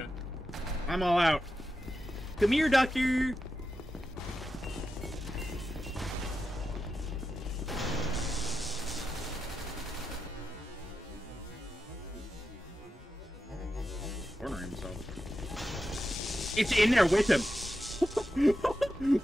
good. I'm all out. Come here, doctor. Cornering himself. It's in there with him.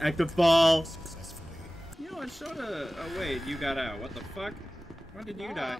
Active ball. You know what, Soda? Oh wait, you got out. What the fuck? When did you oh, die?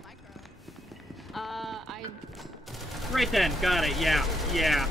Uh, I Right then, got it. Yeah, yeah.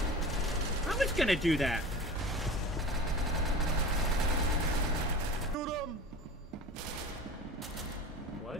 I was gonna do that. What?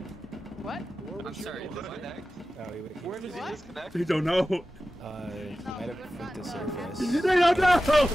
what? I'm sorry, disconnect. Oh, wait, wait. Where does What? he disconnect? They don't know. Uh, he No, might have we're went not to done. surface. They don't know!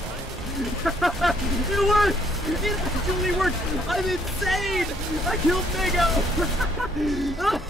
it worked! It actually worked! I'm insane! I killed Mego!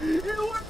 it worked!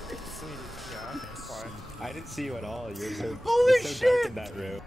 I didn't see you at all. You're so, Holy you're so dark shit! in that room.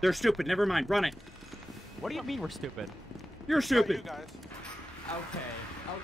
They're stupid. Never mind. Run it. What do you mean we're stupid? You're stupid. guys. Okay,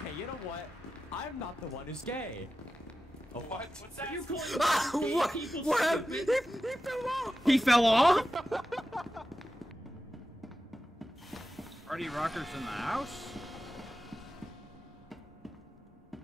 okay, you know what? I'm not the one who's gay. Oh, What? What's that? You calling Ah, what? What happened? He, he fell off. He fell off? Party rockers in the house?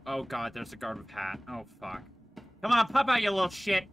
Oh god, there's a guard with hat. Oh fuck. Come on, pop out, you little shit.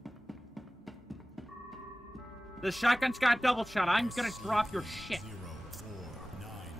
The shotgun's got double shot. I'm gonna drop your shit.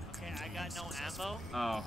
Okay, I got no ammo. Oh.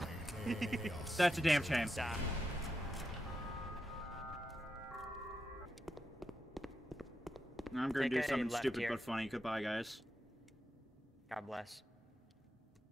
That's a damn shame. Nah. I'm gonna do something stupid here. but funny. Goodbye, guys. God bless.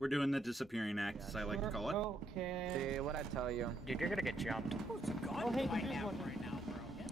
We're doing the disappearing act, as I like to call it. Okay. See what I tell you. Dude, you're gonna get jumped. Oh, hey, there's one.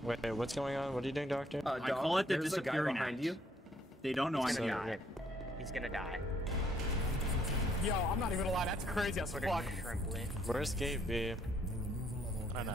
Wait, what's going on? What are you doing, Doctor? Uh, I Dom, call it the there's a disappearing behind act. you. They don't know He's I'm gonna here. die. He's gonna die. Yo, I'm not even gonna lie, that's crazy as Fucking fuck. shrimply. Where's Gabe B? I don't know.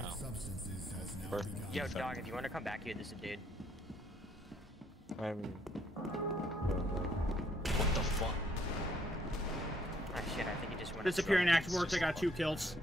Where? Yo, dog, if you wanna come back here, this is a dude. I'm. What the fuck? Oh shit, I think he just went. Disappearing act worked. I got two kills.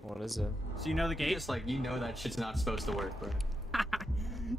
What is it? So you know the gate? Just like you know that shit's not supposed to work, bro.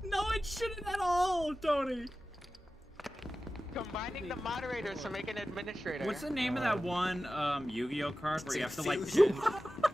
no, it shouldn't at all, Tony. Combining the moderators to make an administrator. What's the name of that one um, Yu-Gi-Oh card where you have to like? Fusion.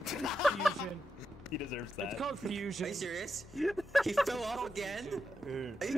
Fusion. He deserves that. It's called fusion. Are you serious? he fell off again?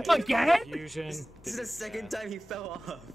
Again? Fusion. This is the second time he fell off.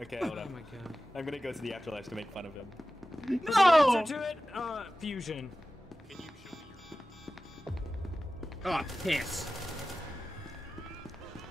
Okay, hold Oh my god. I'm gonna go to the afterlife to make fun of him. No! Answer to it, uh, fusion. Can you show me Oh, piss.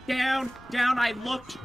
Down, down. I looked.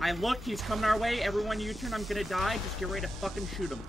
I looked. He's coming our way. Everyone, U-turn. I'm gonna die. Just get ready to fucking shoot him.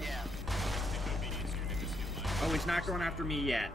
Yeah. I think it would be easier to just get my Oh, he's not going after me yet.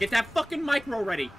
Get that fucking micro ready.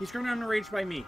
He's going rage by me.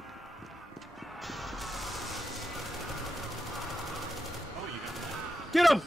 Oh, you got that. Get him!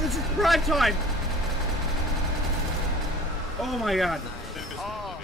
This is prime time! Oh my god. Oh.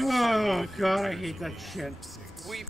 Oh god, I hate that shit. We.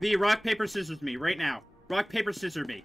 V, rock, paper, scissors me, right now. Rock, paper, scissors me.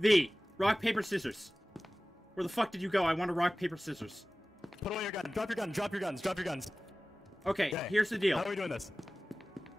The rock, paper, scissors. Where the fuck did you go? I want to rock, paper, scissors. Put away your gun. Drop your gun. Drop your guns. Drop your guns. Okay, Okay. here's the deal. How are we doing this?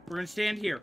We're gonna stand here.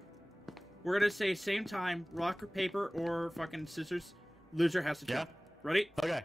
We're gonna say same time, rock or paper or fucking scissors. Loser has to Yeah. jump. Ready? Okay.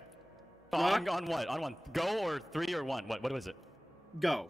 Rock. On, on what? On one. Go or three or one? What? What was it? Go.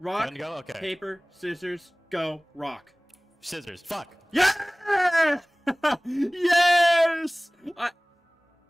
Rock, One go. Okay. paper, scissors, go, rock. Scissors. Fuck. Yeah! yes! I...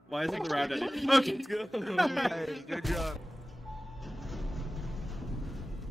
Why isn't the round ending? Okay. good job.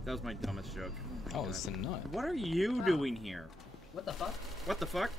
That was my dumbest joke. my Oh, it's a nut. What are you doing here? What the fuck? What the fuck?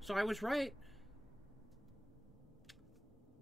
So I was right.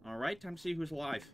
Alright, time to see who's alive.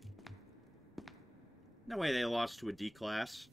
No way they lost to a D class.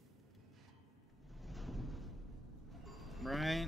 Right.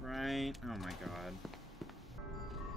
Right. Oh my god.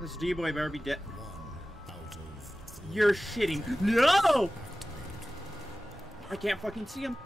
This D-boy better be dead. You're shitting. No! I can't fucking see him.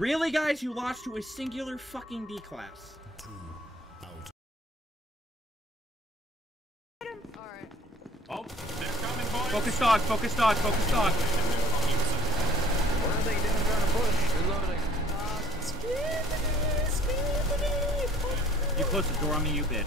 Really, guys? You lost to a singular fucking D class. Alright. Oh, they're coming, boys. Focus dog, focus dog, focus dog. What are they doing trying to push? Reloading. You close the door on me, you bitch.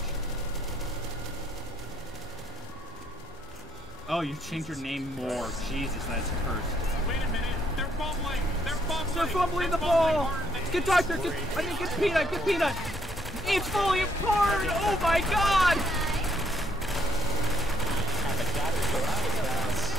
Oh, you changed your name more. Jesus, that's cursed. Wait a minute. They're fumbling. They're fumbling. The ball. Get Doctor. Get, I mean, get Peanut. Get Peanut. It's falling apart. Oh my God.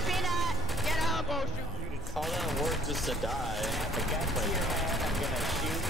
Peanut! Get up! Oh shoot! All that work just to die. I got your head. I'm gonna shoot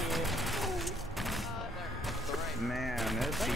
you. Man, that's a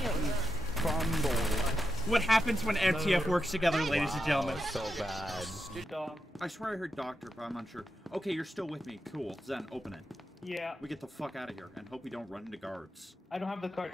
fumble. What happens when MTF works together, ladies and gentlemen? So bad. Good dog. I swear I heard Doctor, but I'm unsure. Okay, you're still with me. Cool. Zen, open it. Yeah, We get the fuck out of here and hope we don't run into guards. I don't have the card.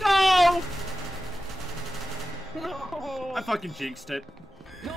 No! No! I fucking jinxed it. No!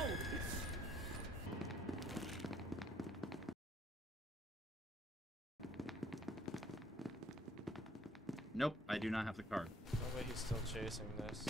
Nope, I do not have the card. No way he's still chasing this.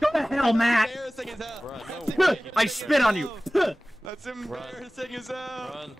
Go to hell, Matt! Embarrassing as hell. Run, no way. I spit on you. That's embarrassing as hell. Run.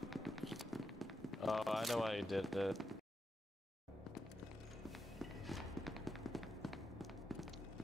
Oh, I know why you did that.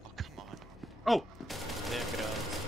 Oh, come on. Oh, They have guns.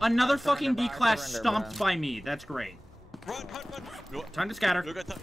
another fucking D Surrender, class stomped man. by me. That's great. Run, run, run. Time to scatter. Look at that.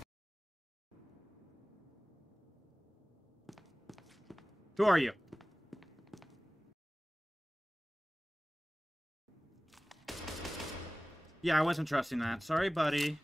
Who are you? Yeah, I wasn't trusting that. Sorry, buddy.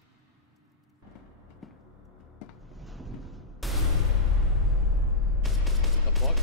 The fuck?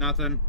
Nothing.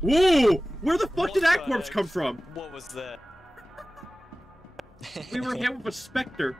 Whoa! Where the fuck What did that corpse come from? What was that? We were hit with a specter.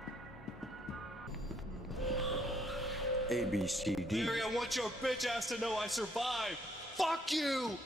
A B C D. Larry, I want your bitch ass to know I survived. Fuck you.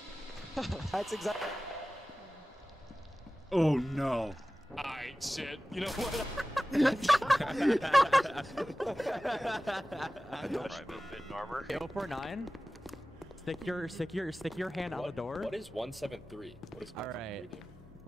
That's exactly. Oh no. Alright, shit. You know what? I don't armor. 049. Stick your stick your stick your hand out the door. What is 173? What is All right.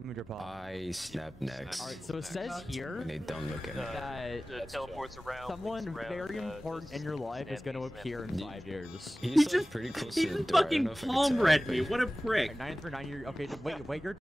Move your paw. I snap next. All right. So it says here When they don't look at me. that That's teleports around. someone around, very uh, important in your life is going to appear in snap. five years. He's He like just- pretty close He to just fucking don't know if I can palm read me. What a prick. Alright, Nine through nine. You're okay. Wait, wait your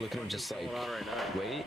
Look at him just like wait,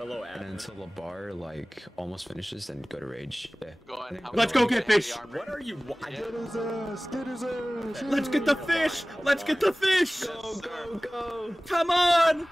Hello, and until the bar like almost finishes, then go to rage. Yeah. Go ahead. Let's go get fish. What are you? Get his ass! Get his ass! Let's get the fish. Let's get the fish. Go go go! Come on.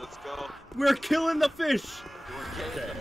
Let's go. We're killing the fish.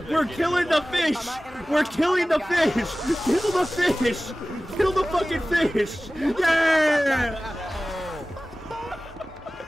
We're killing the fish. We're killing the fish. Kill the fish. Kill the fucking fish. Yeah.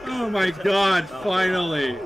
Oh my god, finally.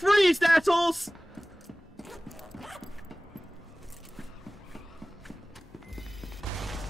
Get freezed, assholes!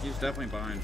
He's definitely behind.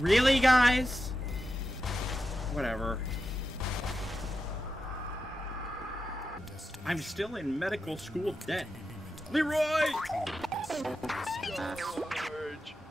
Really, guys? Whatever. I'm still in medical school debt. Leroy!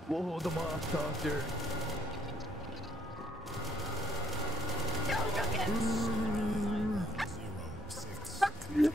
Whoa, the moth doctor.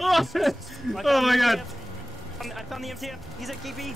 Oh, oh my god. I found the MTF. He's at KP.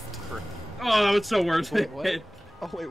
Oh, that was so worth it. Oh wait,